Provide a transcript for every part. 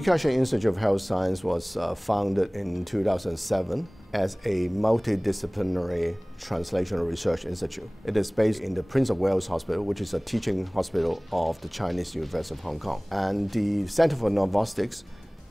Yikai Institute of Health Science was uh, founded in 2007 as a multidisciplinary translational research institute. It is based in the Prince of Wales Hospital, which is a teaching hospital of the Chinese University of Hong Kong. And the Center for Novostics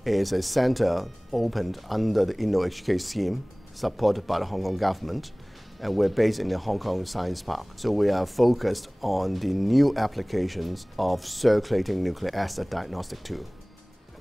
is a center opened under the InnoHK scheme, supported by the Hong Kong government, and we're based in the Hong Kong Science Park. So we are focused on the new applications of circulating nucleic acid diagnostic tool.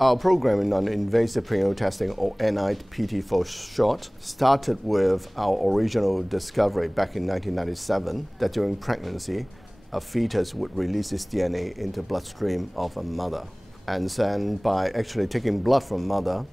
Our program in non-invasive prenatal testing, or NIPT for short, started with our original discovery back in 1997 that during pregnancy, a fetus would release its DNA into bloodstream of a mother. And then by actually taking blood from mother,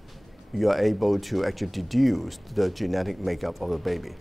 you are able to actually deduce the genetic makeup of the baby.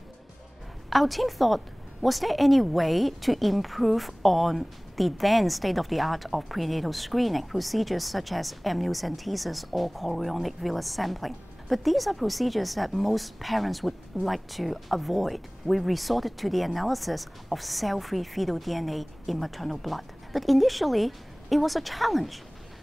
Our team thought, was there any way to improve on the then state-of-the-art of prenatal screening, procedures such as amniocentesis or chorionic villus sampling. But these are procedures that most parents would like to avoid. We resorted to the analysis of cell-free fetal DNA in maternal blood. But initially, it was a challenge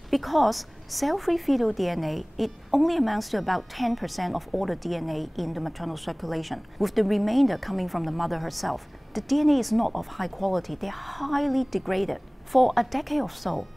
because cell-free fetal DNA, it only amounts to about 10% of all the DNA in the maternal circulation, with the remainder coming from the mother herself the DNA is not of high quality, they're highly degraded. For a decade or so,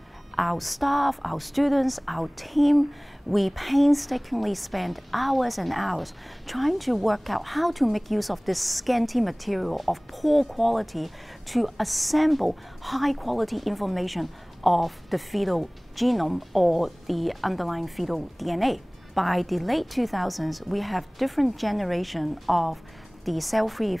our staff, our students, our team, we painstakingly spend hours and hours trying to work out how to make use of this scanty material of poor quality to assemble high quality information of the fetal genome or the underlying fetal DNA. By the late 2000s, we have different generation of the cell-free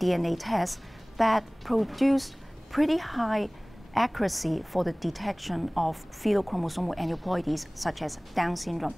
DNA tests that produced pretty high accuracy for the detection of fetal chromosomal aneuploidies such as Down syndrome.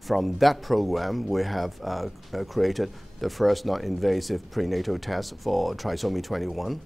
From that program, we have uh, uh, created the first non-invasive prenatal test for trisomy 21,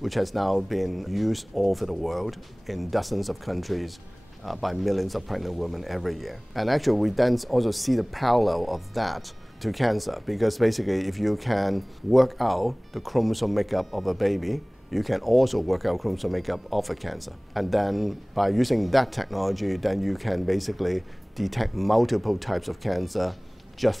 which has now been used all over the world in dozens of countries uh, by millions of pregnant women every year. And actually, we then also see the parallel of that to cancer because basically if you can work out the chromosome makeup of a baby, you can also work out chromosome makeup of a cancer. And then by using that technology, then you can basically detect multiple types of cancer just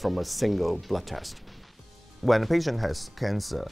from a single blood test. When a patient has cancer,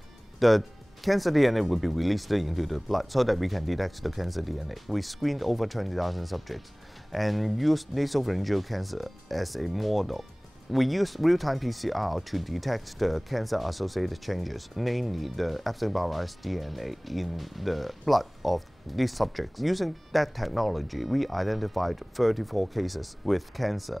the cancer DNA will be released into the blood so that we can detect the cancer DNA. We screened over 20,000 subjects and used nasopharyngeal cancer as a model we use real-time PCR to detect the cancer-associated changes, namely the Epstein-Barr virus DNA in the blood of these subjects. Using that technology, we identified 34 cases with cancer.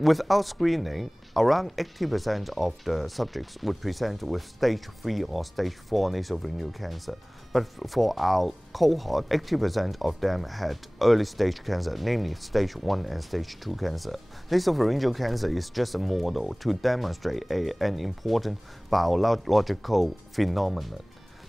Without screening, around 80% of the subjects would present with stage 3 or stage 4 nasopharyngeal cancer. But for our cohort, 80% of them had early stage cancer, namely stage 1 and stage 2 cancer. Nasopharyngeal cancer is just a model to demonstrate a, an important biological phenomenon.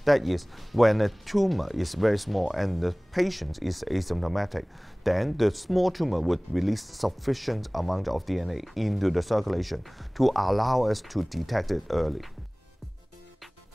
That is, when a tumor is very small and the patient is asymptomatic, then the small tumor would release sufficient amount of DNA into the circulation to allow us to detect it early.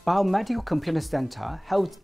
Biomedical Computer Center has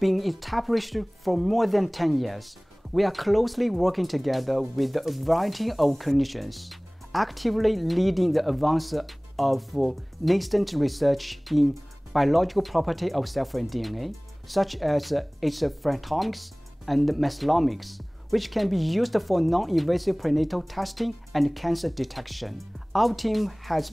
been established for more than 10 years. We are closely working together with a variety of clinicians, actively leading the advance of nascent research in biological property of cell-free DNA, such as its fragmentomics and methylomics, which can be used for non-invasive prenatal testing and cancer detection. Our team has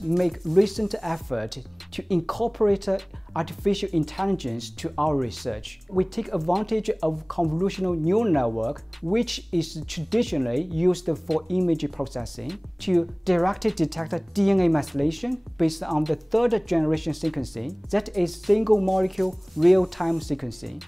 made recent effort to incorporate artificial intelligence to our research. We take advantage of convolutional neural network, which is traditionally used for image processing, to directly detect DNA methylation based on the third generation sequencing, that is single molecule real-time sequencing.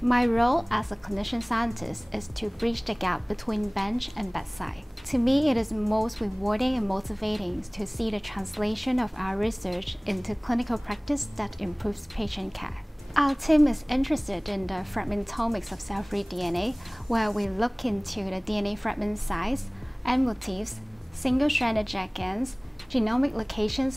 My role as a clinician scientist is to bridge the gap between bench and bedside. To me, it is most rewarding and motivating to see the translation of our research into clinical practice that improves patient care. Our team is interested in the fragmentomics of cell-free DNA, where we look into the DNA fragment size and motifs, single-stranded jagged ends, genomic locations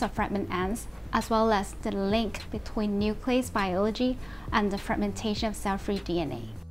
of fragment ends, as well as the link between nuclease biology and the fragmentation of cell-free DNA.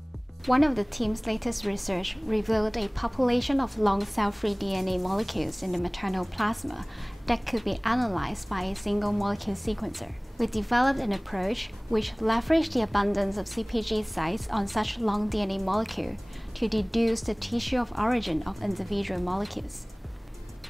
One of the team's latest research revealed a population of long cell-free DNA molecules in the maternal plasma that could be analyzed by a single molecule sequencer. We developed an approach which leveraged the abundance of CpG sites on such long DNA molecule to deduce the tissue of origin of individual molecules.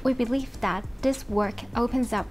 We believe that this work opens up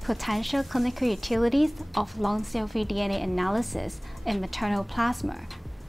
potential clinical utilities of long cell-free DNA analysis in maternal plasma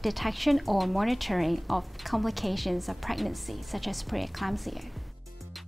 detection or monitoring of complications of pregnancy, such as preeclampsia.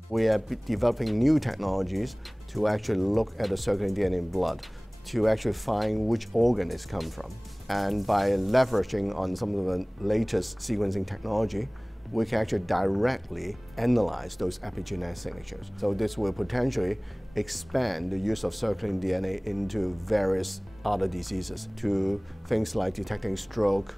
We are developing new technologies to actually look at the circulating DNA in blood to actually find which organ it's come from. And by leveraging on some of the latest sequencing technology, we can actually directly analyze those epigenetic signatures. So this will potentially expand the use of circulating DNA into various other diseases to things like detecting stroke,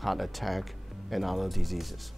heart attack, and other diseases.